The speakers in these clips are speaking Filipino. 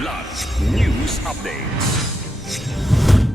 Kidlat News Updates.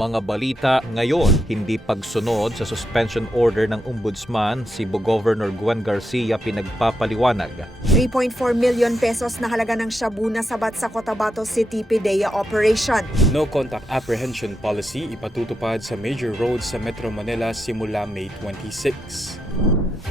Mga balita ngayon, hindi pagsunod sa suspension order ng ombudsman si Governor Gwen Garcia pinagpapaliwanag. 3.4 million pesos na halaga ng shabu na sabat sa Cotabato City PIDEA operation. No contact apprehension policy ipatutupad sa major roads sa Metro Manila simula May 26.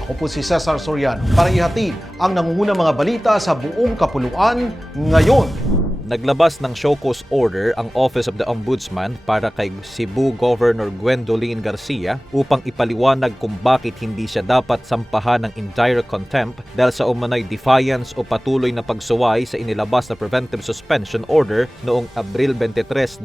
Ako po si Cesar Soriano para ihatid ang nangungunang mga balita sa buong kapuluan ngayon. Naglabas ng show cause order ang Office of the Ombudsman para kay Cebu Governor Gwendolyn Garcia upang ipaliwanag kung bakit hindi siya dapat sampahan ng indirect contempt dahil sa umano'y defiance o patuloy na pagsuway sa inilabas na preventive suspension order noong Abril 23,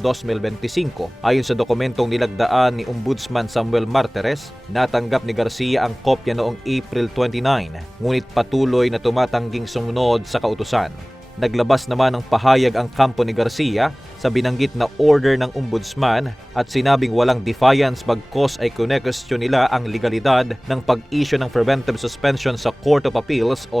2025. Ayon sa dokumentong nilagdaan ni Ombudsman Samuel Martires, natanggap ni Garcia ang kopya noong April 29, ngunit patuloy na tumatangging sumunod sa kautusan. Naglabas naman ng pahayag ang kampo ni Garcia sa binanggit na order ng ombudsman at sinabing walang defiance bagkos ay kunekestyon nila ang legalidad ng pag-issue ng preventive suspension sa Court of Appeals o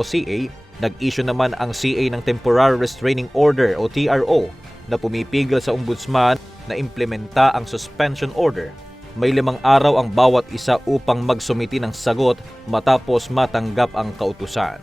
CA. Nag-issue naman ang CA ng Temporary Restraining Order o TRO na pumipigil sa ombudsman na implementa ang suspension order. May limang araw ang bawat isa upang magsumiti ng sagot matapos matanggap ang kautusan.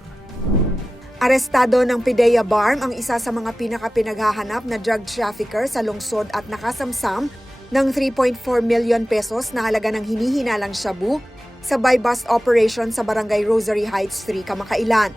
Arestado ng PIDEA Barm ang isa sa mga pinakapinaghahanap na drug trafficker sa lungsod at nakasamsam ng 3.4 million pesos na halaga ng hinihinalang shabu sa buy-bust operation sa Barangay Rosary Heights 3, Kamakailan.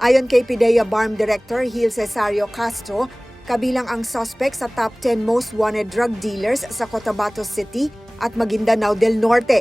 Ayon kay PIDEA Barm Director Gil Cesario Castro, kabilang ang suspect sa top 10 most wanted drug dealers sa Cotabato City at Maguindanao del Norte.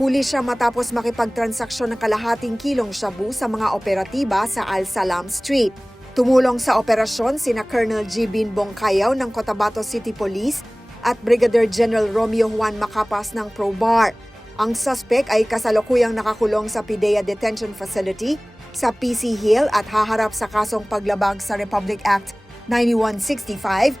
Huli siya matapos makipagtransaksyon ng kalahating kilong shabu sa mga operatiba sa Al Salam Street. Tumulong sa operasyon sina Colonel G. Bin Bongkayaw ng Cotabato City Police at Brigadier General Romeo Juan Macapas ng ProBar. Ang suspect ay kasalukuyang nakakulong sa PIDEA Detention Facility sa PC Hill at haharap sa kasong paglabag sa Republic Act 9165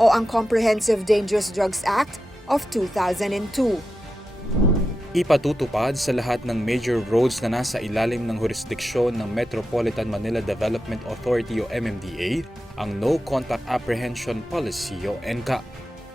o ang Comprehensive Dangerous Drugs Act of 2002. Ipatutupad sa lahat ng major roads na nasa ilalim ng jurisdiksyon ng Metropolitan Manila Development Authority o MMDA ang No Contact Apprehension Policy o NCAP.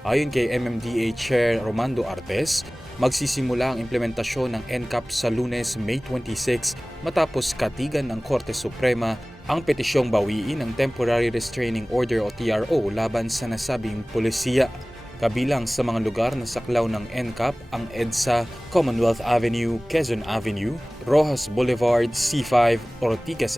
Ayon kay MMDA Chair Romando Artes, magsisimula ang implementasyon ng NCAP sa lunes May 26 matapos katigan ng Korte Suprema ang petisyong bawiin ng Temporary Restraining Order o TRO laban sa nasabing polisiya. Kabilang sa mga lugar na saklaw ng NCAP ang EDSA, Commonwealth Avenue, Quezon Avenue, Rojas Boulevard, C5, Ortigas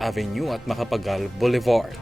Avenue at Makapagal Boulevard.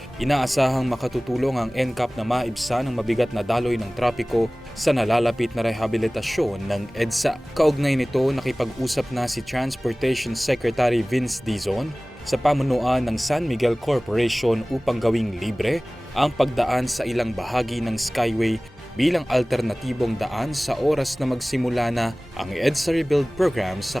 Inaasahang makatutulong ang NCAP na maibsan ang mabigat na daloy ng trapiko sa nalalapit na rehabilitasyon ng EDSA. Kaugnay nito, nakipag-usap na si Transportation Secretary Vince Dizon sa pamunuan ng San Miguel Corporation upang gawing libre ang pagdaan sa ilang bahagi ng Skyway bilang alternatibong daan sa oras na magsimula na ang EDSA Rebuild Program sa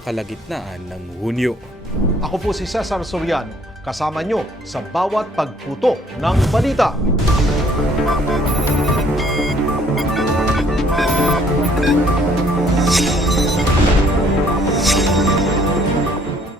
kalagitnaan ng Hunyo. Ako po si Cesar Soriano, kasama nyo sa bawat pagputo ng balita.